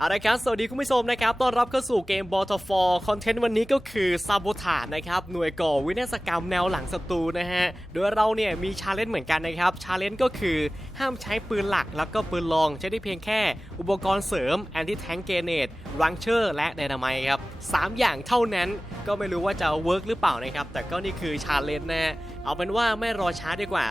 เอาละครับ สวัสดีคุณผู้ชมนะครับ ต้อนรับเข้าสู่เกม b a t t l e f o r คอนเทนต์วันนี้ก็คือซา b บ t a นนะครับ หน่วยก่อวินาศกรรมแนวหลังศัตรูนะฮะ โดยเราเนี่ยมีชาเลนจ์เหมือนกันนะครับ ชาเลนจ์ก็คือห้ามใช้ปืนหลักแล้วก็ปืนรอง ใช้ได้เพียงแค่อุปกรณ์เสริม Anti Tank Grenade Launcher และ Dynamite ครับสามอย่างเท่านั้นก็ไม่รู้ว่าจะเวิร์กหรือเปล่านะครับ แต่ก็นี่คือชาเลนจ์นะฮะ เอาเป็นว่าไม่รอช้าดีกว่า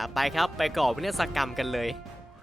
ไปครับ ไปก่อวินาศกรรมกันเลย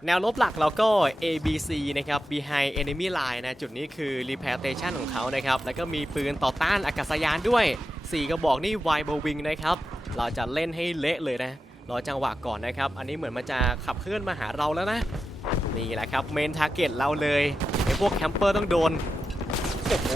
แนวลบหลักเราก็ ABC นะครับ behind enemy line นะ จุดนี้คือ repair station ของเขานะครับ แล้วก็มีปืนต่อต้านอากาศยานด้วย 4 กระบอกนี่ w i b e wing นะครับ เราจะเล่นให้เละเลยนะ รอจังหวะก่อนนะครับ อันนี้เหมือนมันจะขับเคลื่อนมาหาเราแล้วนะ นี่แหละครับ เมนทาร์เก็ตเราเลยไอ้พวกแคมเปอร์ต้องโดน โอ้โห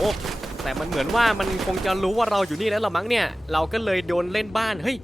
แต่มันเหมือนว่ามันคงจะรู้ว่าเราอยู่นี่แล้วละมั้งเนี่ย เราก็เลยโดนเล่นบ้าน เฮ้ย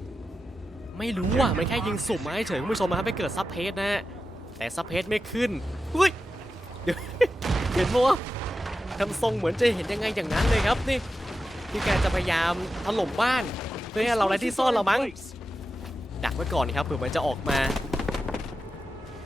ไม่รู้อะ มันแค่ยิงสุ่มมาให้เฉยคุณผู้ชมนะครับไปเกิดซับเพสนะฮะ แต่ซับเพจไม่ขึ้นเฮ้ยเดี๋ยวเห็นปะวะทำทรงเหมือนจะเห็นยังไงอย่างนั้นเลยครับนี่ที่แกจะพยายามถล่มบ้านเพื่อให้เราอะไรที่ซ่อนเรามั้งดักไว้ก่อนครับเผื่อมันจะออกมา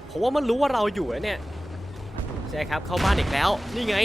ผมว่ามันรู้ว่าเราอยู่แล้วเนี่ยใช่ครับเข้าบ้านอีกแล้วนี่ไง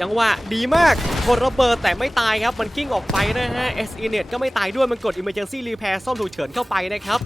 จังหวะดีมากกดระเบิดแต่ไม่ตายครับมันกิ้งออกไปนะฮะ SE Net ก็ไม่ตายด้วยมันกด Emergency Repair ซ่อมฉุกเฉินเข้าไปนะครับ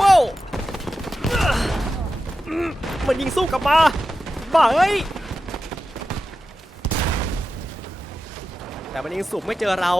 ว้าวมันยิงสู้กลับมาบ้าเฮ้ยแต่มันยิงสุกไม่เจอเรา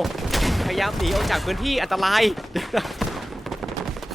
พยายามหนีออกจากพื้นที่อันตราย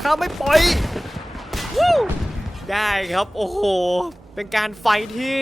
ข้าไม่ปล่อยได้ครับโอ้โห เป็นการไฟที่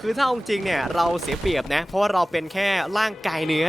คือถ้าอาจริงเนี่ย เราเสียเปรียบนะ เพราะว่าเราเป็นแค่ร่างกายเนื้อ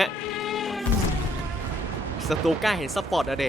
ศัตรูกล้าเห็นสปอร์ตอะเด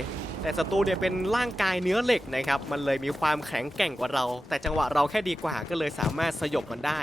แต่ศัตรูเนี่ยเป็นร่างกายเนื้อเหล็กนะครับ มันเลยมีความแข็งแกร่งกว่าเรา แต่จังหวะเราแค่ดีกว่าก็เลยสามารถสยบมันได้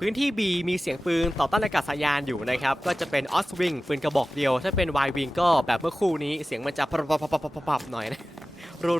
พื้นที่ B มีเสียงปืนต่อต้านอากาศยานอยู่นะครับ ก็จะเป็นออสวิงปืนกระบอกเดียว ถ้าเป็น Y Wing ก็แบบเมื่อครู่นี้เสียงมันจะปับปับปับปับปับปับหน่อยนะ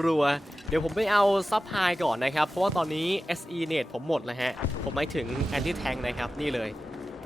รัวๆ เดี๋ยวผมไปเอาซับไฮก่อนนะครับ เพราะว่าตอนนี้ SE เนตผมหมดแล้วฮะ ผมหมายถึง Anti Tank นะครับ นี่เลย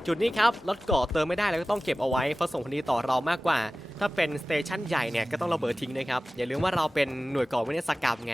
จุดนี้ครับรถกาะเติมไม่ได้แล้วก็ต้องเก็บเอาไว้เพราะส่งผลดีต่อเรามากกว่า ถ้าเป็นสเตชันใหญ่เนี่ยก็ต้องระเบิดทิ้งนะครับอย่าลืมว่าเราเป็นหน่วยก่อวินาศกรรมไง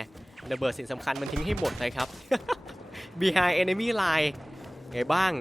ระเบิดสิ่งสำคัญมันทิ้งให้หมดเลยครับ Behind enemy line ไงบ้าง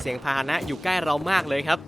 เสียงพาหนะอยู่ใกล้เรามากเลยครับ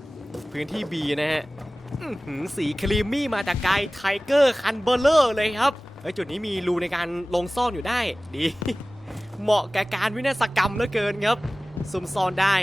พื้นที่ B นะฮะสีครีมมี่มาแต่ไกลไทเกอร์คันเบอร์เลอร์เลยครับเอ้ยจุดนี้มีรูในการลงซ่อนอยู่ได้ดี เหมาะแก่การวินาศกรรมเหลือเกินครับซุ่มซ่อนได้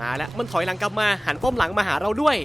มาแล้วมันถอยหลังกลับมาหันป้อมหลังมาหาเราด้วย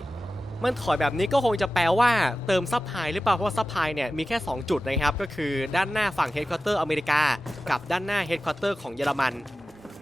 มันถอยแบบนี้ก็คงจะแปลว่าเติมซับไพลายหรือเปล่าเพราะว่าซับไพลายเนี่ยมีแค่ 2 จุดนะครับก็คือด้านหน้าฝั่งเฮดค q u เตอร์อเมริกา กับด้านหน้าเฮดค q u เตอร์ของเยอรมัน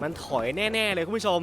มันถอยแน่ๆเลยคุณผู้ชม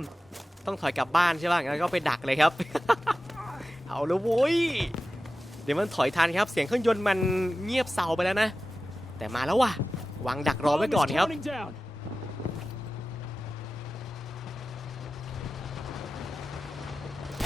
ต้องถอยกลับบ้านใช่ป่ะงั้นก็ไปดักเลยครับ เอาล้วโว้ยเดี๋ยวมันถอยทันครับ เสียงเครื่องยนต์มันเงียบเซาไปแล้วนะ แต่มาแล้วว่ะวางดักรอไว้ก่อนครับ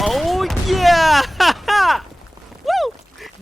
อ้ยเย้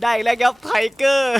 ได้แล้วครับไทเกอร์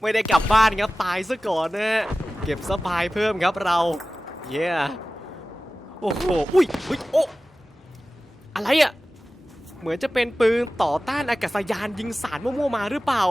ไม่ได้กลับบ้านครับตายซะก่อนนะฮะ เก็บสปายเพิ่มครับเรา เย่โอ้โห อุ้ยอุ้ยโอ้อะไรอะ่ะ เหมือนจะเป็นปืนต่อต้านอากาศยานยิงสารมั่วๆมาหรือเปล่า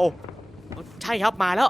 ใช่ครับมาแล้ว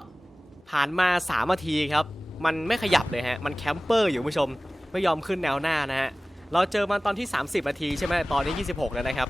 ผ่านมา3นาทีครับ มันไม่ขยับเลยฮะ มันแคมเปอร์อยู่ผู้ชม ไม่ยอมขึ้นแนวหน้านะฮะ เราเจอมันตอนที่ 30นาทีใช่ไหมตอนนี้ 26 แล้วนะครับ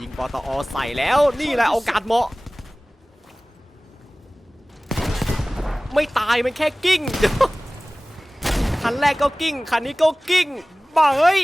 ยิงปตอใส่แล้วนี่แหละโอกาสเหมาะ ไม่ตายมันแค่กิ้งเดี๋ยวคันแรกก็กิ้งคันนี้ก็กิ้งบ้าเฮ้ย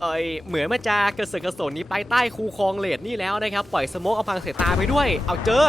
เอ้ยเหมือนมันจะกระเสือกกระสนนี้ไปใต้คูคลองเลดนี่แล้วนะครับ ปล่อยสโมกเอาพังสายตาไปด้วย เอาเจอ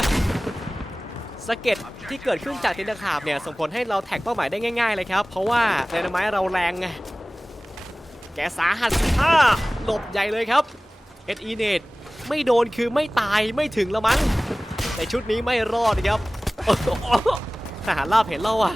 สะเก็ดที่เกิดขึ้นจากเทนตะขาบเนี่ยส่งผลให้เราแท็กเป้าหมายได้ง่ายๆเลยครับ เพราะว่าไดนาไมต์เราแรงไงแกสาหัสห้าหลบใหญ่เลยครับเอ็ดอีเนตไม่โดนคือไม่ตายไม่ถึงละมั้งแต่ชุดนี้ไม่รอดนะครับทหารราบเห็นเราอะ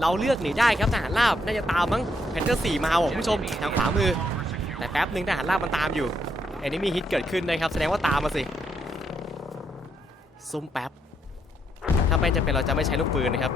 เราเลือกหนีได้ครับทหารราบน่าจะตามมั้งแพนเทอร์สี่มาว่ะผู้ชมทางขวามือ แต่แป๊บหนึ่งทหารราบมันตามอยู่อันนี้มีฮิตเกิดขึ้นนะครับ แสดงว่าตามมาสิซุ่มแป๊บ ถ้าไม่จำเป็นเราจะไม่ใช้ลูกปืนนะครับ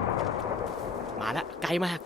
มาแล้วไกลมาก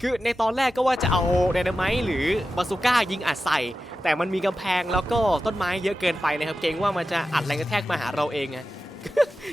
คือในตอนแรกก็ว่าจะเอาไดนาไมต์หรือบาซูก้ายิงอัดใส่ แต่มันมีกำแพงแล้วก็ต้นไม้เยอะเกินไปนะครับ เกรงว่ามันจะอัดแรงกระแทกมาหาเราเอง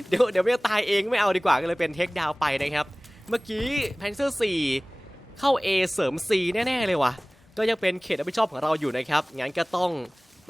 เดี๋ยวเดี๋ยวไม่ตายเองไม่เอาดีกว่าก็เลยเป็นเทคดาวไปนะครับ เมื่อกี้แพนเซอร์4เข้า A เสริม C แน่ ๆ เลยว่ะ ก็ยังเป็นเขตรับผิดชอบของเราอยู่นะครับงั้นก็ต้อง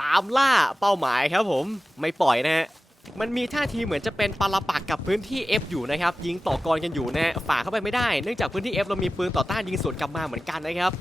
ตามล่าเป้าหมายครับผมไม่ปล่อยนะฮะมันมีท่าทีเหมือนจะเป็นปาราปักกับพื้นที่ F อยู่นะครับยิงต่อกรกันอยู่นะฮะฝ่าเข้าไปไม่ได้เนื่องจากพื้นที่ F เรามีปืนต่อต้านยิงสวนกลับมาเหมือนกันนะครับ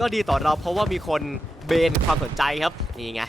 ก็ดีต่อเราเพราะว่ามีคนเบนความสนใจครับนี่ไง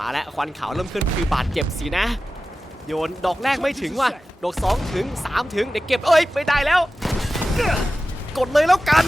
มาแล้วควันขาวเริ่มขึ้นคือบาดเจ็บสินะ โยนดอกแรกไม่ถึงว่ะดอกสองถึงสามถึงเด็กเก็บเอ้ยไม่ได้แล้ว กดเลยแล้วกัน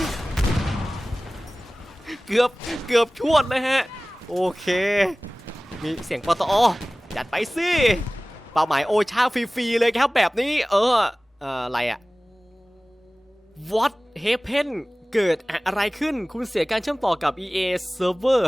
เกือบเกือบชวดเลยฮะ โอเค มีเสียงปตอจัดไปสิเป้าหมายโอชาฟรีๆเลยครับแบบนี้ เออเอ่ออะไรอะ What happened เกิดอะไรขึ้นคุณเสียการเชื่อมต่อกับ EA Server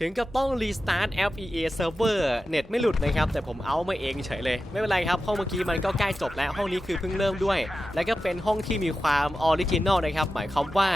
ถึงกับต้องรีสตาร์ทแอป EA Server เน็ตไม่หลุดนะครับ แต่ผมเอามาเองเฉยเลย ไม่เป็นไรครับ ห้องเมื่อกี้มันก็ใกล้จบแล้ว ห้องนี้คือเพิ่งเริ่มด้วย และก็เป็นห้องที่มีความออริจินอลนะครับ หมายความว่า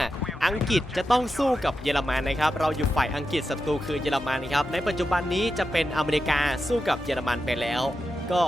อังกฤษจะต้องสู้กับเยอรมันนะครับ เราอยู่ฝ่ายอังกฤษศัตรูคือเยอรมันนะครับ ในปัจจุบันนี้จะเป็นอเมริกาสู้กับเยอรมันไปแล้ว ก็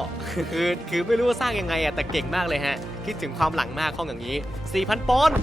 คือคือไม่รู้ว่าสร้างยังไงอะแต่เก่งมากเลยฮะ คิดถึงความหลังมากห้องอย่างนี้ 4,000ปอนด์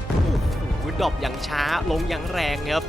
ดรอปอย่างช้าลงอย่างแรงครับ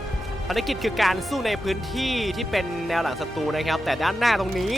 ภารกิจคือการสู้ในพื้นที่ที่เป็นแนวหลังศัตรูนะครับ แต่ด้านหน้าตรงนี้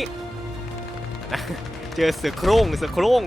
เจอเสือโคร่งเสือโคร่ง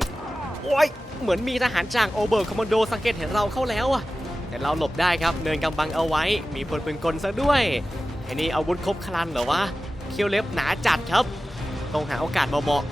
โอ้ยเหมือนมีทหารจากโอเบอร์คอมมานโดสังเกตเห็นเราเข้าแล้วอะแต่เราหลบได้ครับเนินกำบังเอาไว้ มีพลปืนกลซะด้วยไอ้นี่อาวุธครบครันเหรอวะเคียวเล็บหนาจัดครับ ต้องหาโอกาสเหมาะ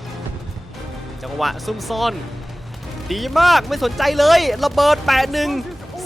ๆจังหวะซุ่มซ่อน ดีมากไม่สนใจเลย ระเบิดแปดหนึ่ง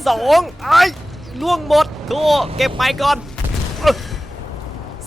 สองไอ้ล่วงหมดโธ่เก็บไม้ก่อน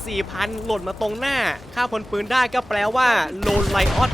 สี่พันหล่นมาตรงหน้า ค่าพลปืนได้ก็แปลว่าโลนไลออน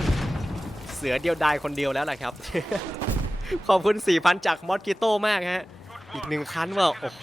เสือเดียวดายคนเดียวแล้วแหละครับ ขอบคุณ 4,000 จากมอสกิโต้มากฮะ อีกหนึ่งคันว่า โอ้โห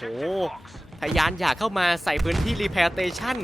ทยานอยากเข้ามาใส่พื้นที่รีแพร์เตชัน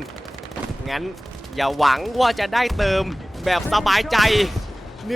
งั้นอย่าหวังว่าจะได้เติมแบบสบายใจ 1 2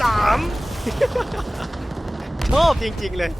3 ชอบจริงๆเลย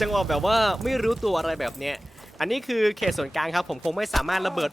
จังหวะแบบว่าไม่รู้ตัวอะไรแบบเนี้ย อันนี้คือเขตส่วนกลางครับ ผมคงไม่สามารถระเบิด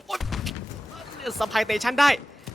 สปายเตชันได้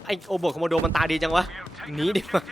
ไอโอโบคอมโมโดมันตาดีจังวะหนีดีกว่า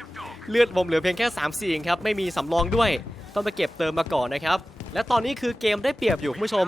เลือดผมเหลือเพียงแค่ 3 4เองครับ ไม่มีสำรองด้วย ต้องไปเก็บเติมมาก่อนนะครับ และตอนนี้คือเกมได้เปรียบอยู่คุณผู้ชม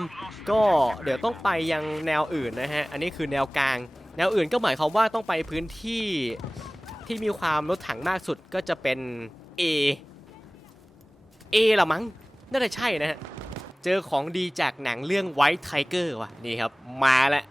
ก็เดี๋ยวต้องไปยังแนวอื่นนะฮะ อันนี้คือแนวกลาง แนวอื่นก็หมายความว่าต้องไปพื้นที่ที่มีความรถถังมากสุดก็จะเป็น A A ละมั้ง น่าจะใช่นะฮะ เจอของดีจากหนังเรื่อง White Tiger ว่ะนี่ครับมาแล้ว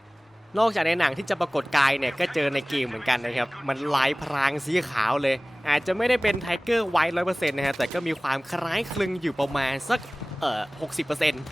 นอกจากในหนังที่จะปรากฏกายเนี่ยก็เจอในเกมเหมือนกันนะครับ มันลายพรางสีขาวเลย อาจจะไม่ได้เป็นไทเกอร์ไวท์ร้อยเปอร์เซ็นต์นะฮะแต่ก็มีความคล้ายคลึงอยู่ประมาณสักเอ่อหกสิบเปอร์เซ็นต์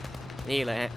นี่เลยฮะ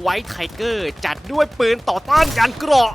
ไวท์ไทเกอร์จัดด้วยปืนต่อต้านการเกราะ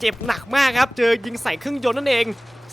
เจ็บหนักมากครับ เจอยิงใส่เครื่องยนต์นั่นเอง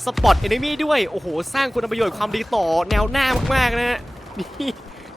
สปอตเอนมี่ด้วย โอ้โห สร้างคุณประโยชน์ความดีต่อแนวหน้ามากๆนะฮะนี่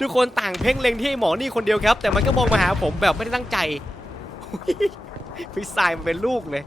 ทุกคนต่างเพ่งเล็งที่หมอนี่คนเดียวครับ แต่มันก็มองมาหาผมแบบไม่ได้ตั้งใจพิซายมันเป็นลูกเลย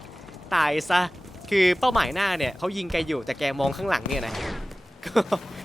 ตายซะคือเป้าหมายหน้าเนี่ยเขายิงแกอยู่แต่แกมองข้างหลังเนี่ยนะก็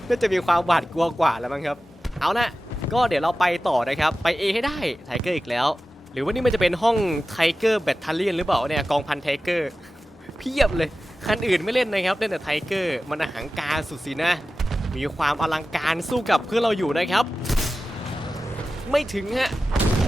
น่าจะมีความหวาดกลัวกว่าแล้วมั้งครับ เอาละก็เดี๋ยวเราไปต่อนะครับ ไป A ให้ได้ไทเกอร์อีกแล้ว หรือว่านี่มันจะเป็นห้องไทเกอร์แบทเทเลียนหรือเปล่าเนี่ยกองพันไทเกอร์เพียบเลยคันอื่นไม่เล่นนะครับเล่นแต่ไทเกอร์มันอาหางการสุดสินะมีความอลังการสู้กับเพื่อนเราอยู่นะครับ ไม่ถึงฮะ โอ้โห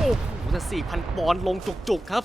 แต่4,000 ปอนด์ลงจุกๆครับ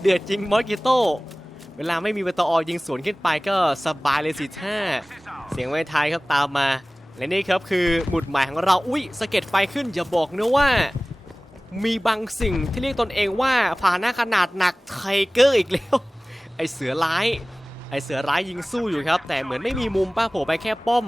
เดือดจริงมอสกิโต้ เวลาไม่มีเวตออยิงสวนขึ้นไปก็สบายเลยสิท่าเสียงไม้ท้ายครับตามมา และนี่ครับคือหมุดหมายของเรา อุ้ยสะเก็ดไฟขึ้นอย่าบอกนะว่า มีบางสิ่งที่เรียกตนเองว่าพาหนะขนาดหนักไทเกอร์อีกแล้ว ไอเสือร้าย ไอเสือร้ายยิงสู้อยู่ครับ แต่เหมือนไม่มีมุมป้าโผล่ไปแค่ป้อม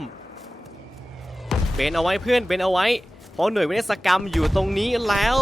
เป็นเอาไว้เพื่อนเป็นเอาไว้ เพราะหน่วยวิทยาศกรรมอยู่ตรงนี้แล้ว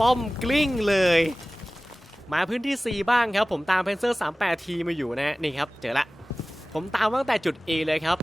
ป้อมกลิ้งเลย มาพื้นที่ C บ้างครับ ผมตามเพนเซอร์ 38 ทีมาอยู่นะนี่ครับเจอละ ผมตามตั้งแต่จุด A เลยครับ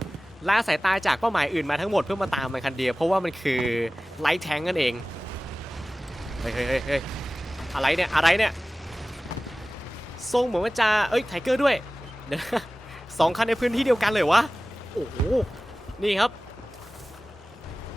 ล่าสายตาจากเป้าหมายอื่นมาทั้งหมดเพื่อมาตามมันคันเดียว เพราะว่ามันคือไลท์แทงนั่นเอง เฮ้ยเฮ้ยเฮ้ยอะไรเนี่ย อะไรเนี่ย ทรงเหมือนว่าจะเอ้ยไทเกอร์ด้วยเดี๋ยวสองคันในพื้นที่เดียวกันเลยวะโอ้โหนี่ครับ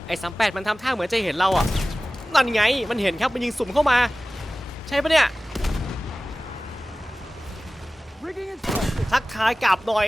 ไอ้สามแปดมันทำท่าเหมือนจะเห็นเราอะนั่นไงมันเห็นครับมันยิงสุ่มเข้ามา ใช่ปะเนี่ยทักทายกลับหน่อย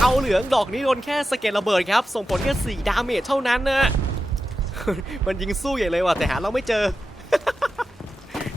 เอาเหลืองดอกนี้โดนแค่สเก็ดระเบิดครับ ส่งผลแค่4ดาเมจเท่านั้นนะมันยิงสู้ใหญ่เลยว่ะแต่หาเราไม่เจอ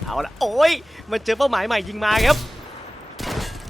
เอาละโอ้ยมันเจอเป้าหมายใหม่ยิงมาครับ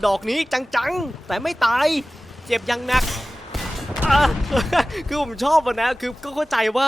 ดอกนี้จังๆ แต่ไม่ตาย เจ็บยังหนักคือผมชอบมันนะ คือก็เข้าใจว่า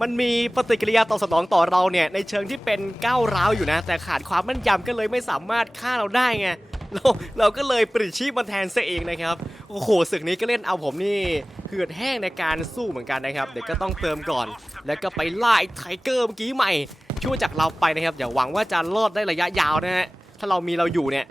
มันมีปฏิกิริยาตอบสนองต่อเราเนี่ยในเชิงที่เป็นก้าวร้าวอยู่นะ แต่ขาดความมั่นยำก็เลยไม่สามารถฆ่าเราได้ไงเราเราก็เลยปริชีพมันแทนซะเองนะครับโอ้โหศึกนี้ก็เล่นเอาผมนี่เหือดแห้งในการสู้เหมือนกันนะครับ เดี๋ยวก็ต้องเติมก่อน แล้วก็ไปไล่ไทเกอร์เมื่อกี้ใหม่ ช่วยจากเราไปนะครับอย่าหวังว่าจะรอดได้ระยะยาวนะฮะถ้าเรามีเราอยู่เนี่ย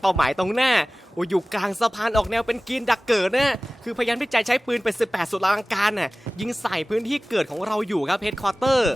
เป้าหมายตรงหน้าโอ้ยอยู่กลางสะพานออกแนวเป็นกีนดักเกิดนะคือพยายามที่จะใช้ปืนเป็น 18 สุดลังการน่ะยิงใส่พื้นที่เกิดของเราอยู่ครับเฮดคอร์เตอร์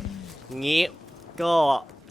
งี้ก็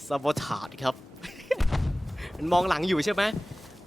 สบถาดครับ มันมองหลังอยู่ใช่ไหม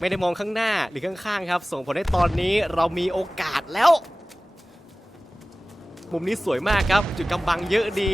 ไม่ได้มองข้างหน้าหรือข้างๆครับ ส่งผลให้ตอนนี้เรามีโอกาสแล้ว มุมนี้สวยมากครับ จุดกำบังเยอะดี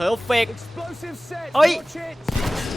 เพอร์เฟก Explosive set. Oi. Watch it.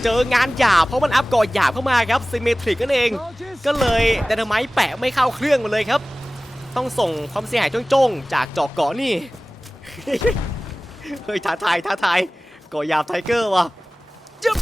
เจองานหยาบเพราะมันอัพก่อหยาบเข้ามาครับซิเมทริกนั่นเอง Charges. ก็เลยไดนาไมต์แปะไม่เข้าเครื่องมาเลยครับ ต้องส่งความเสียหายจ้งๆ จากจอกเกาะนี่ เฮ้ยท้าทายท้าทายก่อยาบไทเกอร์ว่ะจึ๊บ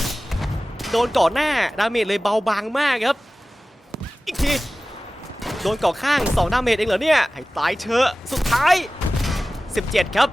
โดนเก่อหน้าดาเมจเลยเบาบางมากครับ อีกทีโดนเก่อข้าง2ดาเมจเองเหรอเนี่ยให้ตายเถอะสุดท้าย 17 ครับ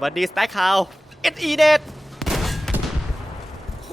บัดดี้สแต็กคาว เอเดดโห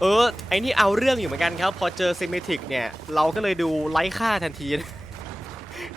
เออ ไอ้นี่เอาเรื่องอยู่เหมือนกันครับ พอเจอซิมเมทริกเนี่ย เราก็เลยดูไร้ค่าทันที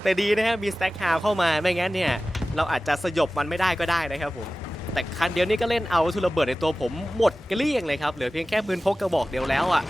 แต่ดีนะฮะ มีสแต็กฮาวเข้ามา ไม่งั้นเนี่ย เราอาจจะสยบมันไม่ได้ก็ได้นะครับผม แต่คันเดียวนี้ก็เล่นเอาทุระเบิดในตัวผมหมดเกลี้ยงเลยครับ เหลือเพียงแค่ปืนพกกระบอกเดียวแล้วอะ่ะ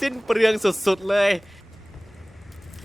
สิ้นเปลืองสุดๆเลย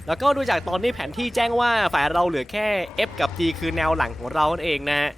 แล้วก็ดูจากตอนนี้แผนที่แจ้งว่าฝ่ายเราเหลือแค่ F กับ G คือแนวหลังของเรานั่นเองนะฮะ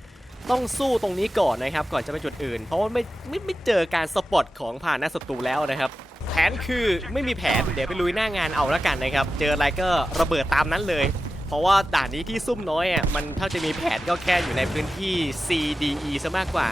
ต้องสู้ตรงนี้ก่อนนะครับ ก่อนจะไปจุดอื่น เพราะว่าไม่ไม่ไม่เจอการสปอตของผ่านหน้าศัตรูแล้วนะครับ แผนคือไม่มีแผนเดี๋ยวไปลุยหน้างานเอาละกันนะครับ เจออะไรก็ระเบิดตามนั้นเลย เพราะว่าด่านนี้ที่ซุ่มน้อยอะมันถ้าจะมีแผนก็แค่อยู่ในพื้นที่ C D E ซะมากกว่า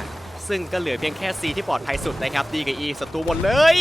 ซึ่งก็เหลือเพียงแค่ C ที่ปลอดภัยสุดนะครับ D กับ E ศัตรูหมดเลย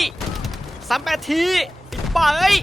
สามแปดทีอีกป่าเอ้ย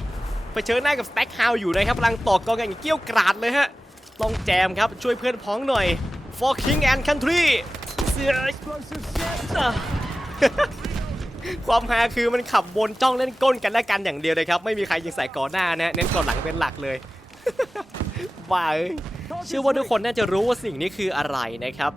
ไปเชิญหน้ากับสแต็กฮาวอยู่นะครับกำลังตอกองกันอย่างเกี้ยวกราดเลยฮะต้องแจมครับช่วยเพื่อนพ้องหน่อย for king and country เสีย Explosive set. อะความฮาคือมันขับบนจ้องเล่นก้นกันและกันอย่างเดียวเลยครับ ไม่มีใครยิงใส่ก่อนหน้านะเน้นก่อนหลังเป็นหลักเลยบ้าเอ้ยเชื่อว่าทุกคนน่าจะรู้ว่าสิ่งนี้คืออะไรนะครับ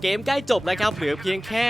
เกมใกล้จบแล้วครับเหลือเพียงแค่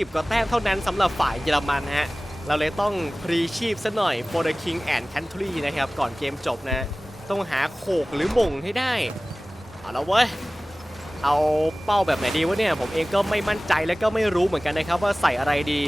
20 กว่าแต้มเท่านั้นสำหรับฝ่ายเยอรมันฮะเราเลยต้องพรีชีพซะหน่อย for the king and country นะครับ ก่อนเกมจบนะ ต้องหาโขกหรือบ่งให้ได้ เอาละเว้ย เอาเป้าแบบไหนดีวะเนี่ย ผมเองก็ไม่มั่นใจและก็ไม่รู้เหมือนกันนะครับว่าใส่อะไรดี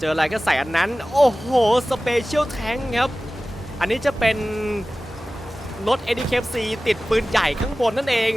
เจออะไรก็ใส่อันนั้น โอ้โหสเปเชียลแทงครับ อันนี้จะเป็นรถ ADKC ติดปืนใหญ่ข้างบนนั่นเอง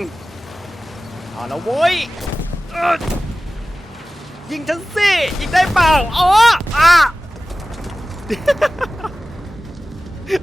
เอาละเว้ยยิงฉันสิยิงได้เปล่าอ๋ออะ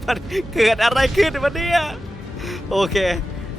มันเกิดอะไรขึ้นวะเนี่ย โอเค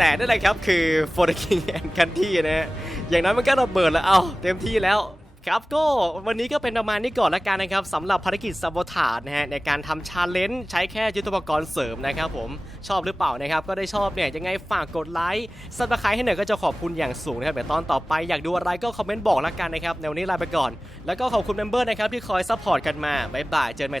แต่นั่นแหละครับคือ For the King and c o u n t y นะฮะอย่างนั้นมันก็ระเบิดแล้วเอาเต็มที่แล้วครับก็วันนี้ก็เป็นประมาณนี้ก่อนละกันนะครับสำหรับภารกิจซับ o ถาดนะฮะในการทำชาเลนจ์ใช้แค่ยุทธปกรณ์เสริมนะครับผมชอบหรือเปล่านะครับก็ได้ชอบเนี่ยยังไงฝากกดไลค์ซับสไครต์ให้หน่อยก็จะขอบคุณอย่างสูงนะครับเดี๋ยวตอนต่อไปอยากดูอะไรก็คอมเมนต์บอกละกันนะครับในวันนี้ลาไปก่อน แล้วก็ขอบคุณเมมเบอร์นะครับที่คอยซัพพอร์ตกันมาบ๊ายบายเจอกันใหม่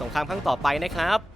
สงครามครั้งต่อไปนะครับ